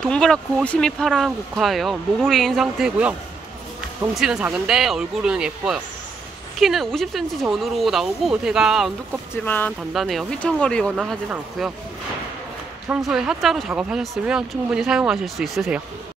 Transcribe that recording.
동그랗고 심이 파란 국화예요. 몽우리인 상태고요. 덩치는 작은데 얼굴은 예뻐요. 키는 50cm 전후로 나오고 대가 안 두껍지만 단단해요. 휘청거리거나 하진 않고요. 평소에 핫자로 작업하셨으면 충분히 사용하실 수 있으세요.